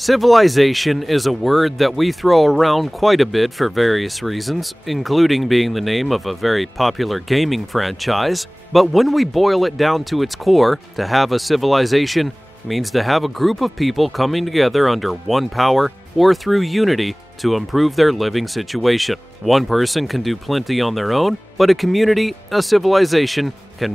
Civilization is a word that we throw around quite a bit for various reasons, including being the name of a very popular gaming franchise. But when we boil it down to its core, to have a civilization means to have a group of people coming together under one power or through unity to improve their living situation. One person can do plenty on their own, but a community, a civilization, can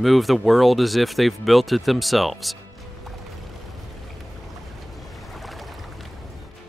move the world as if they've built it themselves.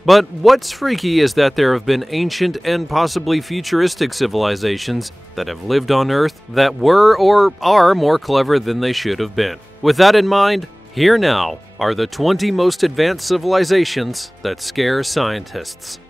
But what's freaky is that there have been ancient and possibly futuristic civilizations that have lived on Earth that were or are more clever than they should have been. With that in mind, here now are the 20 most advanced civilizations that scare scientists.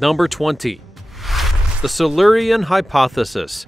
Number 20. The Silurian Hypothesis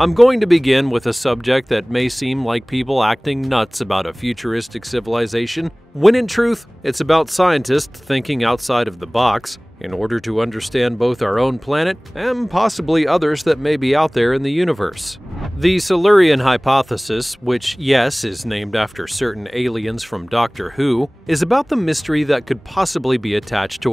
I'm going to begin with a subject that may seem like people acting nuts about a futuristic civilization, when in truth, it's about scientists thinking outside of the box in order to understand both our own planet and possibly others that may be out there in the universe. The Silurian hypothesis, which, yes, is named after certain aliens from Doctor Who, is about the mystery that could possibly be attached to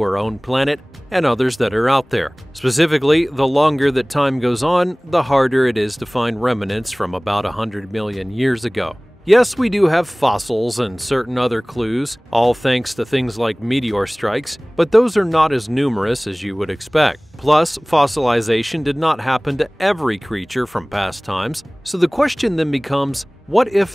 our own planet and others that are out there. Specifically, the longer that time goes on, the harder it is to find remnants from about 100 million years ago. Yes, we do have fossils and certain other clues, all thanks to things like meteor strikes, but those are not as numerous as you would expect. Plus, fossilization did not happen to every creature from past times, so the question then becomes what if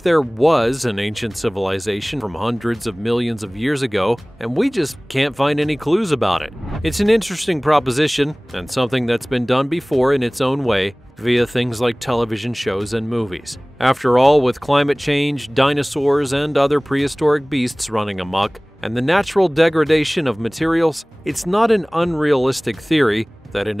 there was an ancient civilization from hundreds of millions of years ago and we just can't find any clues about it? It's an interesting proposition and something that's been done before in its own way, via things like television shows and movies. After all, with climate change, dinosaurs, and other prehistoric beasts running amok, and the natural degradation of materials, it's not an unrealistic theory that an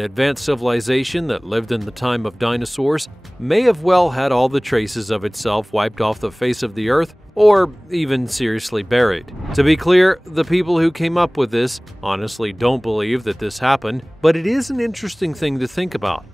advanced civilization that lived in the time of dinosaurs may have well had all the traces of itself wiped off the face of the earth or even seriously buried. To be clear, the people who came up with this honestly don't believe that this happened, but it is an interesting thing to think about.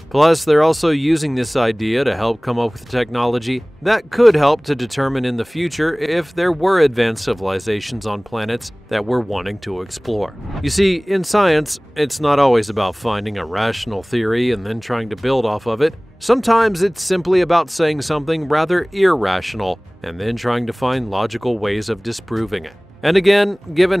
Plus, they're also using this idea to help come up with technology that could help to determine in the future if there were advanced civilizations on planets that we're wanting to explore. You see, in science, it's not always about finding a rational theory and then trying to build off of it. Sometimes it's simply about saying something rather irrational and then trying to find logical ways of disproving it. And again, given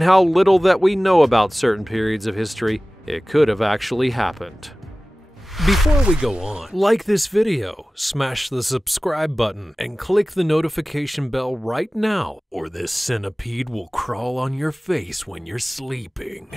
how little that we know about certain periods of history, it could have actually happened. Before we go on, like this video, smash the subscribe button, and click the notification bell right now, or this centipede will crawl on your face when you're sleeping.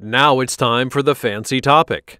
Now it's time for the fancy topic.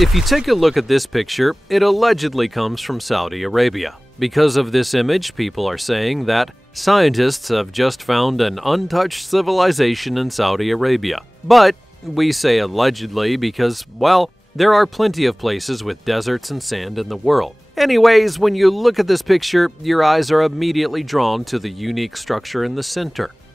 If you take a look at this picture, it allegedly comes from Saudi Arabia. Because of this image, people are saying that scientists have just found an untouched civilization in Saudi Arabia. But we say allegedly because, well, there are plenty of places with deserts and sand in the world. Anyways, when you look at this picture, your eyes are immediately drawn to the unique structure in the center.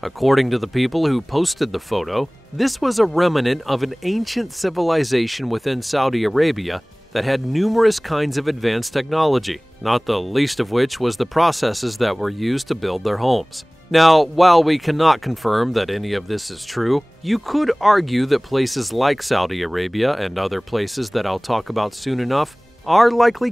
According to the people who posted the photo, this was a remnant of an ancient civilization within Saudi Arabia that had numerous kinds of advanced technology, not the least of which was the processes that were used to build their homes. Now, while we cannot confirm that any of this is true, you could argue that places like Saudi Arabia and other places that I'll talk about soon enough are likely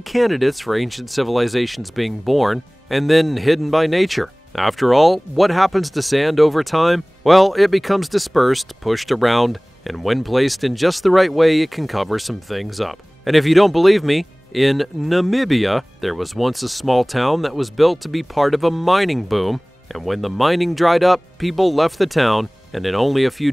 candidates for ancient civilizations being born and then hidden by nature. After all, what happens to sand over time? Well, it becomes dispersed, pushed around, and when placed in just the right way, it can cover some things up. And if you don't believe me, in Namibia, there was once a small town that was built to be part of a mining boom, and when the mining dried up, people left the town, and in only a few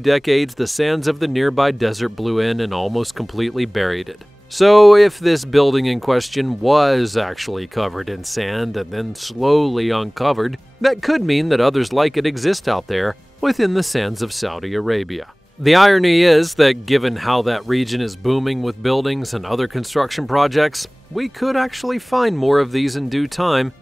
decades, the sands of the nearby desert blew in and almost completely buried it. So, if this building in question was actually covered in sand and then slowly uncovered, that could mean that others like it exist out there within the sands of Saudi Arabia. The irony is that given how that region is booming with buildings and other construction projects, we could actually find more of these in due time,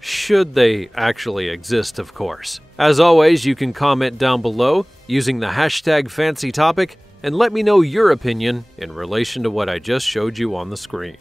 should they actually exist, of course. As always, you can comment down below using the hashtag fancy topic and let me know your opinion in relation to what I just showed you on the screen.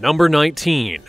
Number 19.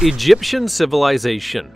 Egyptian Civilization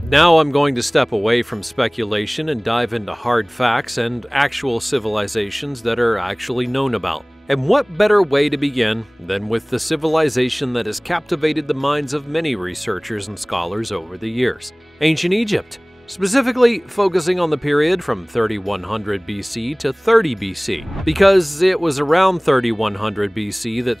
now I'm going to step away from speculation and dive into hard facts and actual civilizations that are actually known about. And what better way to begin than with the civilization that has captivated the minds of many researchers and scholars over the years ancient Egypt specifically focusing on the period from 3100 BC to 30 BC, because it was around 3100 BC that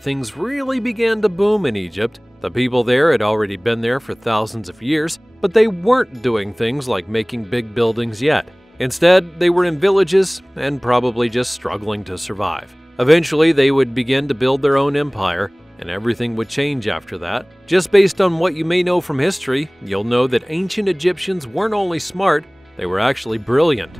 things really began to boom in Egypt. The people there had already been there for thousands of years, but they weren't doing things like making big buildings yet. Instead, they were in villages and probably just struggling to survive. Eventually, they would begin to build their own empire, and everything would change after that. Just based on what you may know from history, you'll know that ancient Egyptians weren't only smart, they were actually brilliant.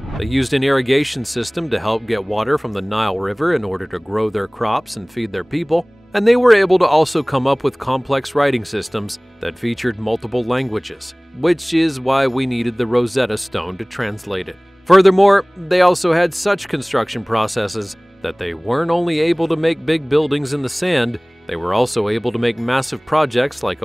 They used an irrigation system to help get water from the Nile River in order to grow their crops and feed their people, and they were able to also come up with complex writing systems that featured multiple languages, which is why we needed the Rosetta Stone to translate it. Furthermore, they also had such construction processes that they weren't only able to make big buildings in the sand, they were also able to make massive projects like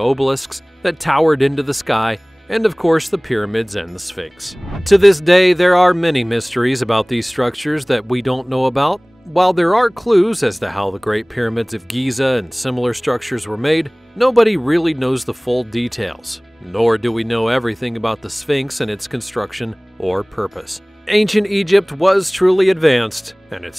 obelisks that towered into the sky, and of course the pyramids and the Sphinx. To this day, there are many mysteries about these structures that we don't know about. While there are clues as to how the Great Pyramids of Giza and similar structures were made, nobody really knows the full details, nor do we know everything about the Sphinx and its construction or purpose. Ancient Egypt was truly advanced, and it's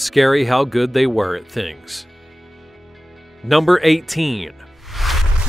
scary how good they were at things. Number 18.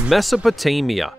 Mesopotamia.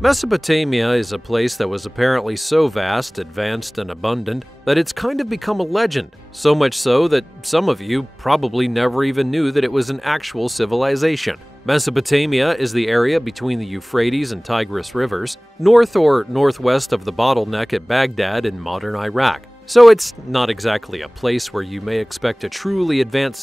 Mesopotamia is a place that was apparently so vast, advanced, and abundant that it's kind of become a legend, so much so that some of you probably never even knew that it was an actual civilization. Mesopotamia is the area between the Euphrates and Tigris rivers, north or northwest of the bottleneck at Baghdad in modern Iraq. So it's not exactly a place where you may expect a truly advanced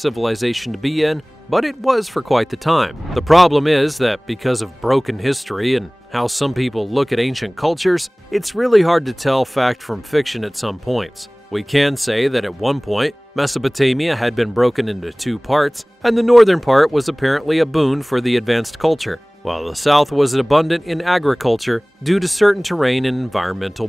civilization to be in, but it was for quite the time. The problem is that because of broken history and how some people look at ancient cultures, it's really hard to tell fact from fiction at some points. We can say that at one point, Mesopotamia had been broken into two parts, and the northern part was apparently a boon for the advanced culture, while the south was abundant in agriculture due to certain terrain and environmental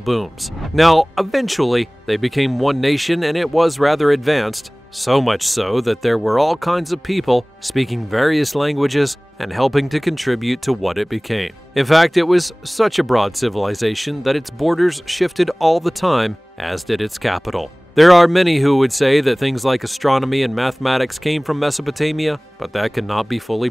booms. Now, eventually, they became one nation and it was rather advanced, so much so that there were all kinds of people speaking various languages and helping to contribute to what it became. In fact, it was such a broad civilization that its borders shifted all the time, as did its capital. There are many who would say that things like astronomy and mathematics came from Mesopotamia, but that cannot be fully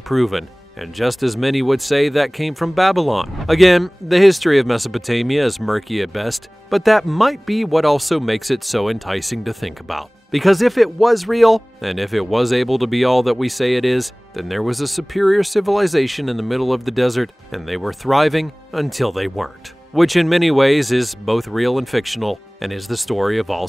proven. And just as many would say that came from Babylon. Again, the history of Mesopotamia is murky at best, but that might be what also makes it so enticing to think about. Because if it was real, and if it was able to be all that we say it is, then there was a superior civilization in the middle of the desert, and they were thriving until they weren't. Which in many ways is both real and fictional, and is the story of all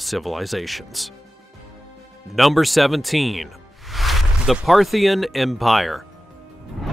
civilizations. Number 17. The Parthian Empire.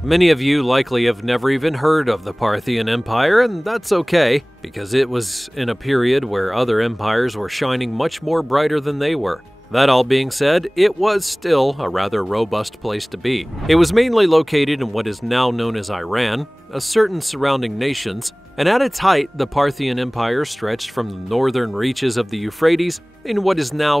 Many of you likely have never even heard of the Parthian Empire, and that's okay, because it was in a period where other empires were shining much more brighter than they were. That all being said, it was still a rather robust place to be. It was mainly located in what is now known as Iran, a certain surrounding nations, and at its height, the Parthian Empire stretched from the northern reaches of the Euphrates in what is now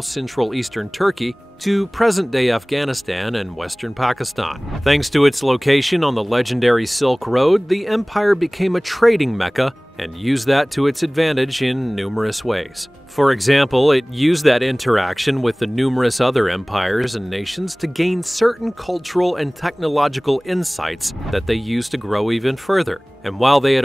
central eastern Turkey to present-day Afghanistan and western Pakistan. Thanks to its location on the legendary Silk Road, the empire became a trading mecca and used that to its advantage in numerous ways. For example, it used that interaction with the numerous other empires and nations to gain certain cultural and technological insights that they used to grow even further. And while they had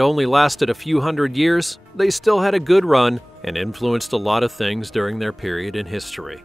only lasted a few hundred years, they still had a good run and influenced a lot of things during their period in history.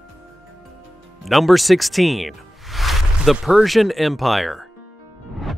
Number 16. The Persian Empire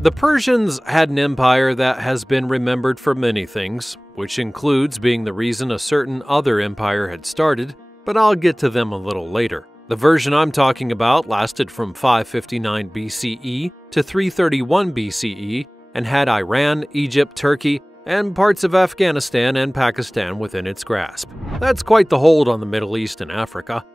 the Persians had an empire that has been remembered for many things, which includes being the reason a certain other empire had started, but I'll get to them a little later. The version I'm talking about lasted from 559 BCE to 331 BCE and had Iran, Egypt, Turkey, and parts of Afghanistan and Pakistan within its grasp. That's quite the hold on the Middle East and Africa.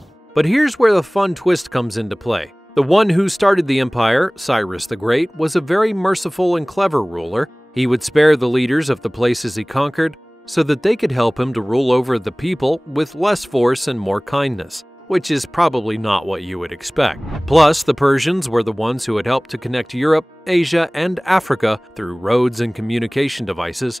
But here's where the fun twist comes into play. The one who started the empire, Cyrus the Great, was a very merciful and clever ruler. He would spare the leaders of the places he conquered so that they could help him to rule over the people with less force and more kindness which is probably not what you would expect. Plus, the Persians were the ones who had helped to connect Europe, Asia, and Africa through roads and communication devices,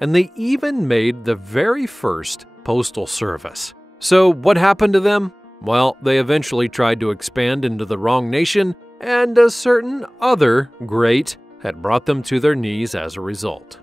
and they even made the very first postal service. So, what happened to them? Well, they eventually tried to expand into the wrong nation, and a certain other great had brought them to their knees as a result.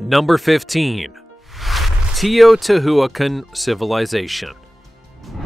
Number 15 Teotihuacan Civilization.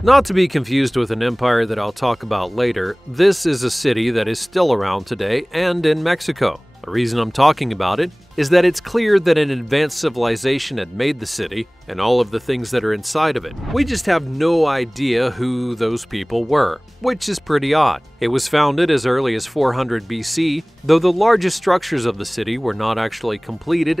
Not to be confused with an empire that I'll talk about later, this is a city that is still around today and in Mexico. The reason I'm talking about it is that it's clear that an advanced civilization had made the city and all of the things that are inside of it. We just have no idea who those people were, which is pretty odd. It was founded as early as 400 BC, though the largest structures of the city were not actually completed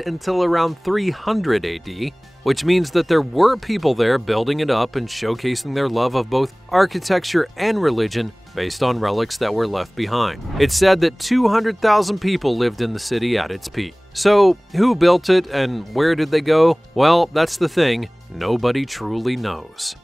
until around 300 AD, which means that there were people there building it up and showcasing their love of both architecture and religion based on relics that were left behind. It's said that 200,000 people lived in the city at its peak. So, who built it and where did they go? Well, that's the thing, nobody truly knows.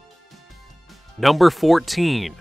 Number 14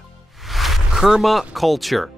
Kerma Culture.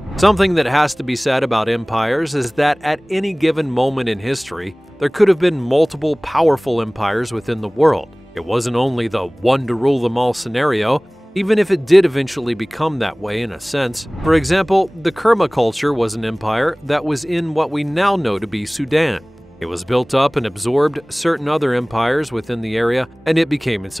Something that has to be said about empires is that at any given moment in history, there could have been multiple powerful empires within the world. It wasn't only the one to rule them all scenario, even if it did eventually become that way in a sense. For example, the Kerma culture was an empire that was in what we now know to be Sudan. It was built up and absorbed certain other empires within the area, and it became its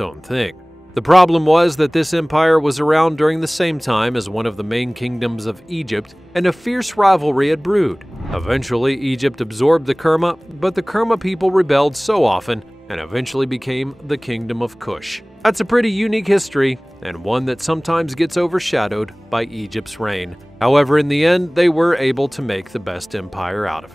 own thing. The problem was that this empire was around during the same time as one of the main kingdoms of Egypt, and a fierce rivalry had brewed. Eventually, Egypt absorbed the Kerma, but the Kerma people rebelled so often and eventually became the Kingdom of Kush. That's a pretty unique history, and one that sometimes gets overshadowed by Egypt's reign. However, in the end, they were able to make the best empire out of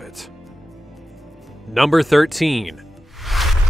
it. Number 13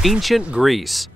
Ancient Greece.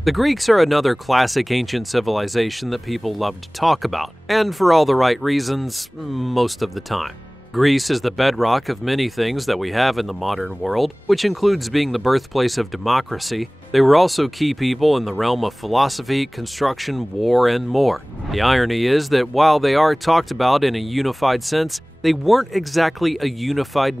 The Greeks are another classic ancient civilization that people love to talk about, and for all the right reasons, most of the time. Greece is the bedrock of many things that we have in the modern world, which includes being the birthplace of democracy. They were also key people in the realm of philosophy, construction, war, and more. The irony is that while they are talked about in a unified sense, they weren't exactly a unified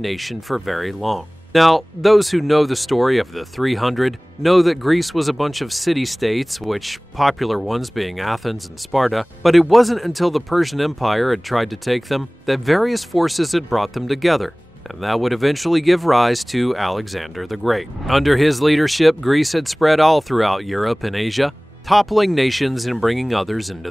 nation for very long. Now, those who know the story of the 300 know that Greece was a bunch of city states, which popular ones being Athens and Sparta, but it wasn't until the Persian Empire had tried to take them that various forces had brought them together, and that would eventually give rise to Alexander the Great. Under his leadership, Greece had spread all throughout Europe and Asia, toppling nations and bringing others into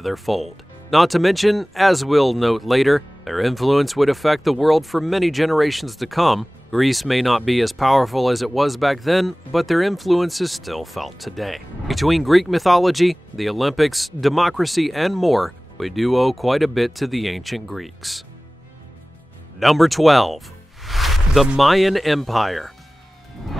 their fold. Not to mention, as we'll note later, their influence would affect the world for many generations to come, Greece may not be as powerful as it was back then, but their influence is still felt today. Between Greek mythology, the Olympics, democracy, and more, we do owe quite a bit to the ancient Greeks. Number 12. The Mayan Empire.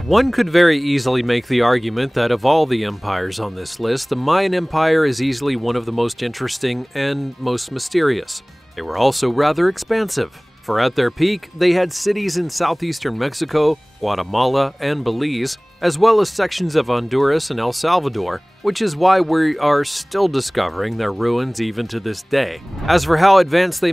One could very easily make the argument that of all the empires on this list, the Mayan Empire is easily one of the most interesting and most mysterious. They were also rather expansive for at their peak, they had cities in southeastern Mexico, Guatemala, and Belize, as well as sections of Honduras and El Salvador, which is why we are still discovering their ruins even to this day. As for how advanced they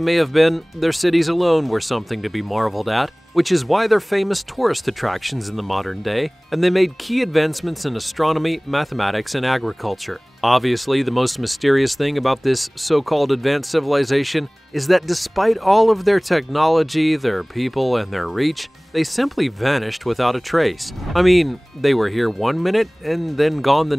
may have been, their cities alone were something to be marveled at, which is why they're famous tourist attractions in the modern day, and they made key advancements in astronomy, mathematics, and agriculture. Obviously, the most mysterious thing about this so called advanced civilization is that despite all of their technology, their people, and their reach, they simply vanished without a trace. I mean, they were here one minute and then gone the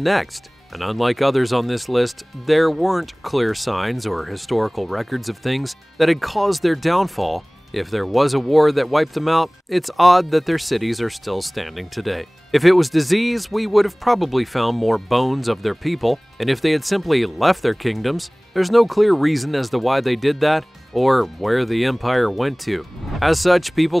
next. And unlike others on this list, there weren't clear signs or historical records of things that had caused their downfall. If there was a war that wiped them out, it's odd that their cities are still standing today. If it was disease, we would have probably found more bones of their people, and if they had simply left their kingdoms, there's no clear reason as to why they did that or where the empire went to. As such, people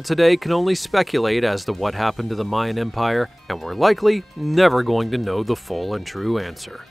today can only speculate as to what happened to the Mayan Empire, and we're likely never going to know the full and true answer.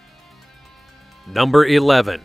Number 11.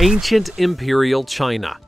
Ancient Imperial China.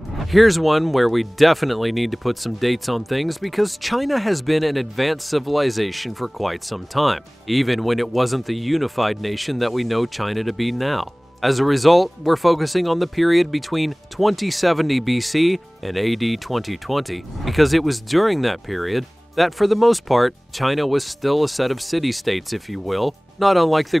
Here's one where we definitely need to put some dates on things because China has been an advanced civilization for quite some time, even when it wasn't the unified nation that we know China to be now. As a result, we're focusing on the period between 2070 BC and AD 2020 because it was during that period that, for the most part, China was still a set of city states, if you will, not unlike the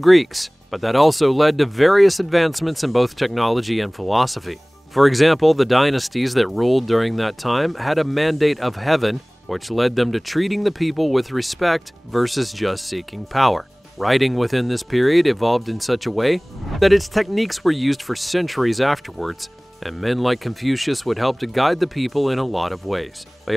Greeks, but that also led to various advancements in both technology and philosophy. For example, the dynasties that ruled during that time had a mandate of heaven, which led them to treating the people with respect versus just seeking power. Writing within this period evolved in such a way that its techniques were used for centuries afterwards, and men like Confucius would help to guide the people in a lot of ways. They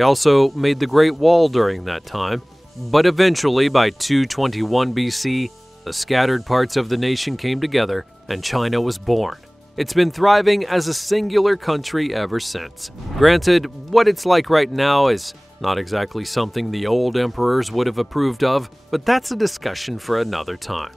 also made the Great Wall during that time, but eventually by 221 BC, the scattered parts of the nation came together and China was born. It's been thriving as a singular country ever since. Granted, what it's like right now is not exactly something the old emperors would have approved of, but that's a discussion for another time.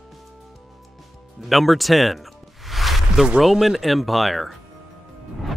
Number 10. The Roman Empire.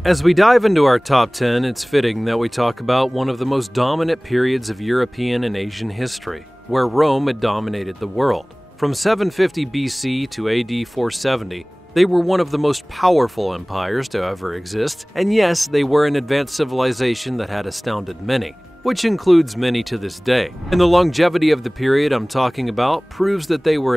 As we dive into our top 10, it's fitting that we talk about one of the most dominant periods of European and Asian history, where Rome had dominated the world. From 750 BC to AD 470, they were one of the most powerful empires to ever exist, and yes, they were an advanced civilization that had astounded many which includes many to this day. And the longevity of the period I'm talking about proves that they were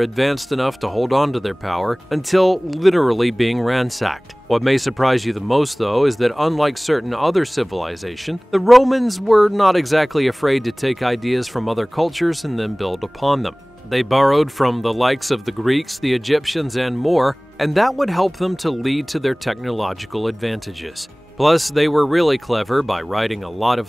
advanced enough to hold on to their power until literally being ransacked. What may surprise you the most, though, is that unlike certain other civilizations, the Romans were not exactly afraid to take ideas from other cultures and then build upon them. They borrowed from the likes of the Greeks, the Egyptians, and more, and that would help them to lead to their technological advantages. Plus, they were really clever by writing a lot of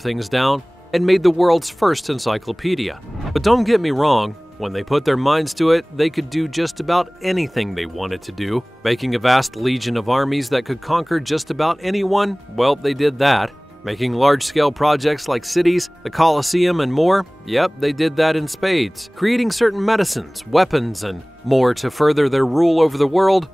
things down and made the world's first encyclopedia. But don't get me wrong, when they put their minds to it, they could do just about anything they wanted to do. Making a vast legion of armies that could conquer just about anyone, well, they did that. Making large scale projects like cities, the Colosseum, and more, yep, they did that in spades. Creating certain medicines, weapons, and more to further their rule over the world,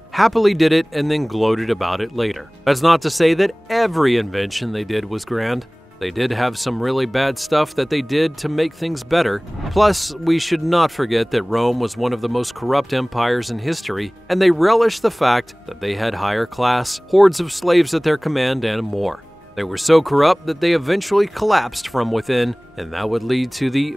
happily did it and then gloated about it later. That's not to say that every invention they did was grand. They did have some really bad stuff that they did to make things better. Plus, we should not forget that Rome was one of the most corrupt empires in history, and they relished the fact that they had higher class, hordes of slaves at their command, and more. They were so corrupt that they eventually collapsed from within, and that would lead to the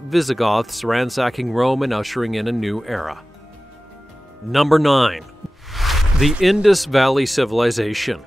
Visigoths ransacking Rome and ushering in a new era. Number 9. The Indus Valley Civilization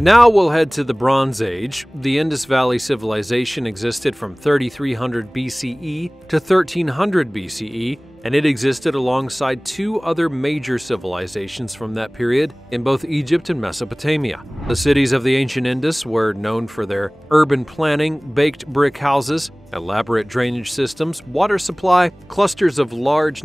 now we'll head to the Bronze Age. The Indus Valley Civilization existed from 3300 BCE to 1300 BCE, and it existed alongside two other major civilizations from that period in both Egypt and Mesopotamia. The cities of the ancient Indus were known for their urban planning, baked brick houses, elaborate drainage systems, water supply, clusters of large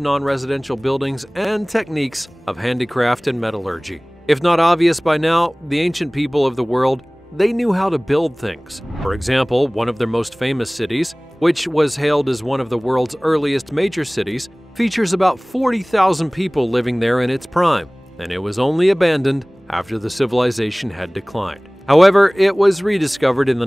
non-residential buildings, and techniques of handicraft and metallurgy. If not obvious by now, the ancient people of the world, they knew how to build things. For example, one of their most famous cities, which was hailed as one of the world's earliest major cities, features about 40,000 people living there in its prime, and it was only abandoned after the civilization had declined. However, it was rediscovered in the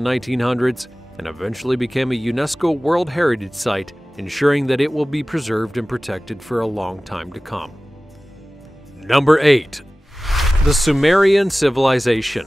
1900s and eventually became a UNESCO World Heritage Site, ensuring that it will be preserved and protected for a long time to come. Number 8. The Sumerian civilization.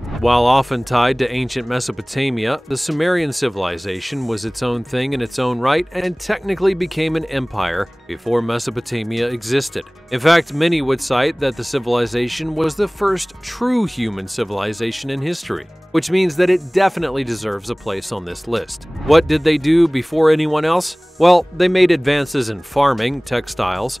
While often tied to ancient Mesopotamia, the Sumerian civilization was its own thing in its own right and technically became an empire before Mesopotamia existed. In fact, many would cite that the civilization was the first true human civilization in history, which means that it definitely deserves a place on this list. What did they do before anyone else? Well, they made advances in farming, textiles,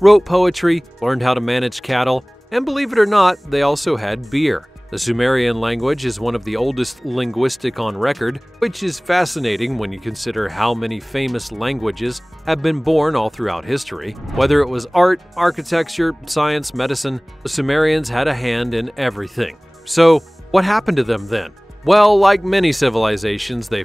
wrote poetry, learned how to manage cattle, and believe it or not, they also had beer. The Sumerian language is one of the oldest linguistic on record, which is fascinating when you consider how many famous languages have been born all throughout history. Whether it was art, architecture, science, medicine, the Sumerians had a hand in everything. So, what happened to them then? Well, like many civilizations, they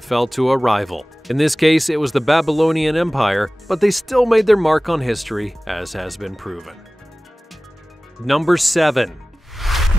fell to a rival. In this case, it was the Babylonian Empire, but they still made their mark on history, as has been proven. Number 7.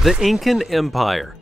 The Incan Empire.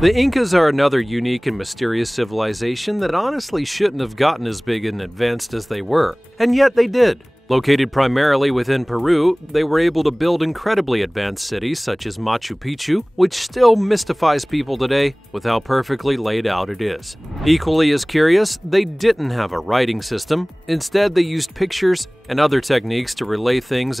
The Incas are another unique and mysterious civilization that honestly shouldn't have gotten as big and advanced as they were, and yet they did. Located primarily within Peru, they were able to build incredibly advanced cities such as Machu Picchu, which still mystifies people today with how perfectly laid out it is. Equally as curious, they didn't have a writing system. Instead, they used pictures and other techniques to relay things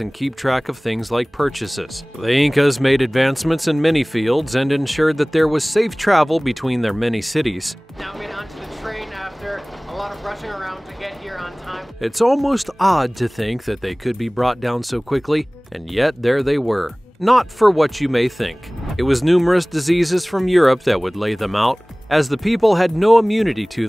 and keep track of things like purchases. The Incas made advancements in many fields and ensured that there was safe travel between their many cities. Now getting onto the train after a lot of rushing around to get here on time. It's almost odd to think that they could be brought down so quickly, and yet there they were. Not for what you may think. It was numerous diseases from Europe that would lay them out, as the people had no immunity to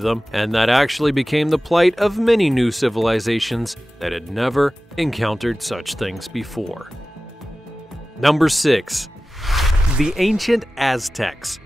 them, and that actually became the plight of many new civilizations that had never encountered such things before. Number 6. The Ancient Aztecs.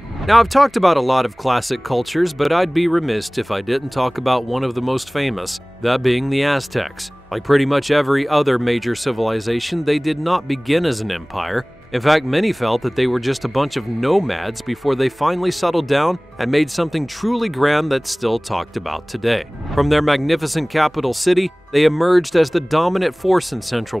Now, I've talked about a lot of classic cultures, but I'd be remiss if I didn't talk about one of the most famous, that being the Aztecs. Like pretty much every other major civilization, they did not begin as an empire. In fact, many felt that they were just a bunch of nomads before they finally settled down and made something truly grand that's still talked about today. From their magnificent capital city, they emerged as the dominant force in central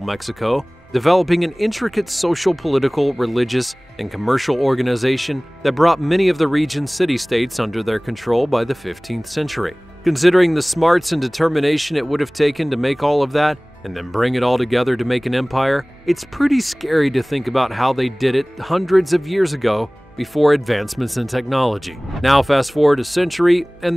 Mexico, developing an intricate social, political, religious, and commercial organization that brought many of the region's city states under their control by the 15th century. Considering the smarts and determination it would have taken to make all of that, and then bring it all together to make an empire, it's pretty scary to think about how they did it hundreds of years ago before advancements in technology. Now, fast forward a century, and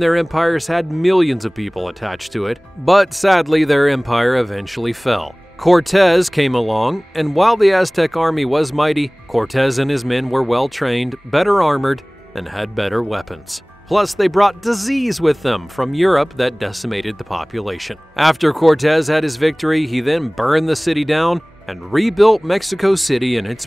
their empires had millions of people attached to it, but sadly, their empire eventually fell. Cortez came along, and while the Aztec army was mighty, Cortez and his men were well trained, better armored, and had better weapons. Plus, they brought disease with them from Europe that decimated the population. After Cortez had his victory, he then burned the city down and rebuilt Mexico City in its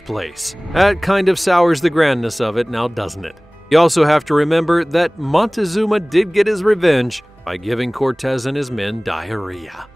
place. That kind of sours the grandness of it now, doesn't it? You also have to remember that Montezuma did get his revenge by giving Cortez and his men diarrhea.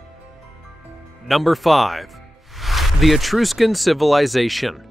Number 5. The Etruscan Civilization.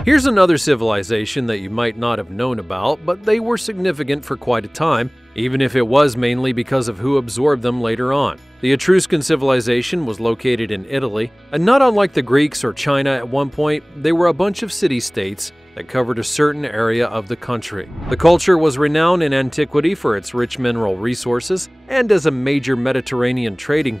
Here's another civilization that you might not have known about, but they were significant for quite a time, even if it was mainly because of who absorbed them later on. The Etruscan civilization was located in Italy, and not unlike the Greeks or China at one point, they were a bunch of city-states that covered a certain area of the country. The culture was renowned in antiquity for its rich mineral resources and as a major Mediterranean trading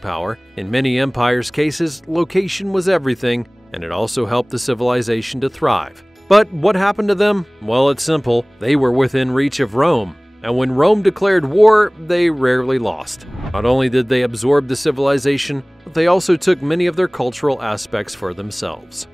power. In many empires' cases, location was everything, and it also helped the civilization to thrive. But what happened to them? Well, it's simple. They were within reach of Rome, and when Rome declared war, they rarely lost. Not only did they absorb the civilization, but they also took many of their cultural aspects for themselves.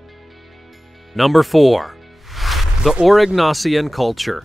Number 4. The Aurignacian culture.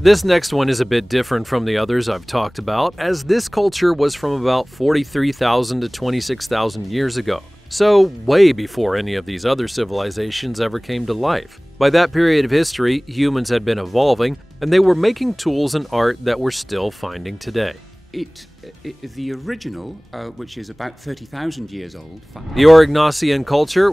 This next one is a bit different from the others I've talked about, as this culture was from about 43,000 to 26,000 years ago, so way before any of these other civilizations ever came to life. By that period of history, humans had been evolving, and they were making tools and art that we're still finding today. It, it, the original, uh, which is about 30,000 years old. The Aurignacian culture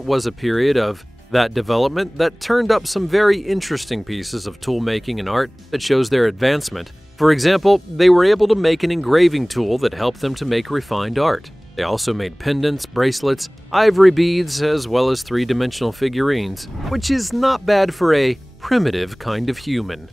was a period of that development that turned up some very interesting pieces of tool making and art that shows their advancement. For example, they were able to make an engraving tool that helped them to make refined art. They also made pendants, bracelets, ivory beads, as well as three-dimensional figurines, which is not bad for a primitive kind of human.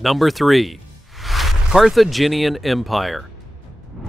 Number 3. Carthaginian Empire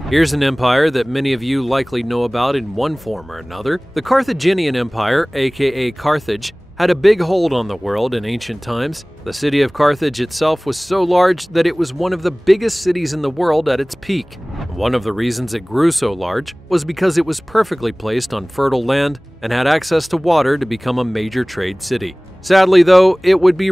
Here's an empire that many of you likely know about in one form or another. The Carthaginian Empire, aka Carthage, had a big hold on the world in ancient times. The city of Carthage itself was so large that it was one of the biggest cities in the world at its peak. One of the reasons it grew so large was because it was perfectly placed on fertile land and had access to water to become a major trade city. Sadly, though, it would be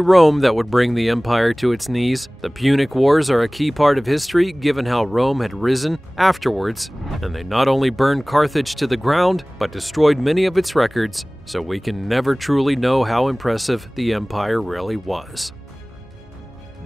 Rome that would bring the empire to its knees. The Punic Wars are a key part of history given how Rome had risen afterwards, and they not only burned Carthage to the ground, but destroyed many of its records, so we can never truly know how impressive the empire really was.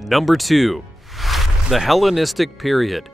Number 2. The Hellenistic Period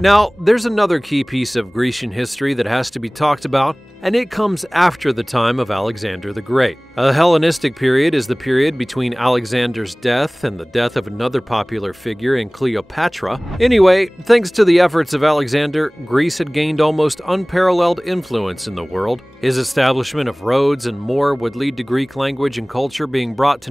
Now, there's another key piece of Grecian history that has to be talked about, and it comes after the time of Alexander the Great. A Hellenistic period is the period between Alexander's death and the death of another popular figure in Cleopatra. Anyway, thanks to the efforts of Alexander, Greece had gained almost unparalleled influence in the world. His establishment of roads and more would lead to Greek language and culture being brought to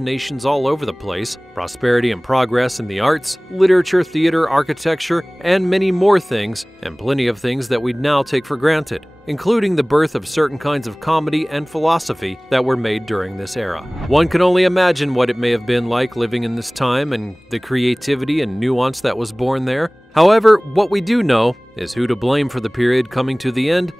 nations all over the place, prosperity and progress in the arts, literature, theater, architecture, and many more things, and plenty of things that we'd now take for granted including the birth of certain kinds of comedy and philosophy that were made during this era. One can only imagine what it may have been like living in this time and the creativity and nuance that was born there. However, what we do know is who to blame for the period coming to the end,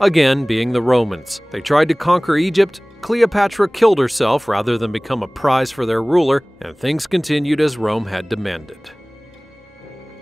again being the Romans. They tried to conquer Egypt, Cleopatra killed herself rather than become a prize for their ruler, and things continued as Rome had demanded.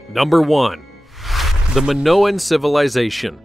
Number 1. The Minoan Civilization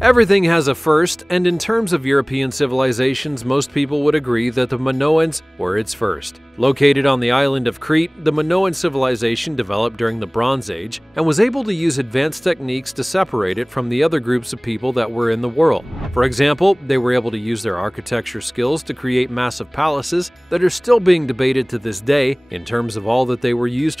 Everything has a first, and in terms of European civilizations, most people would agree that the Minoans were its first. Located on the island of Crete, the Minoan civilization developed during the Bronze Age and was able to use advanced techniques to separate it from the other groups of people that were in the world. For example, they were able to use their architecture skills to create massive palaces that are still being debated to this day in terms of all that they were used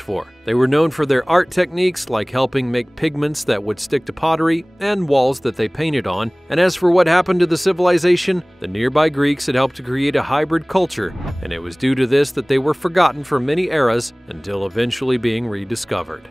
for. They were known for their art techniques like helping make pigments that would stick to pottery and walls that they painted on. And as for what happened to the civilization, the nearby Greeks had helped to create a hybrid culture, and it was due to this they were forgotten for many eras until eventually being rediscovered.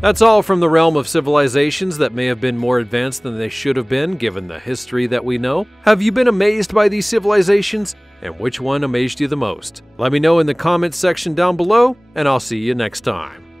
That's all from the realm of civilizations that may have been more advanced than they should have been given the history that we know. Have you been amazed by these civilizations? And which one amazed you the most? Let me know in the comments section down below, and I'll see you next time.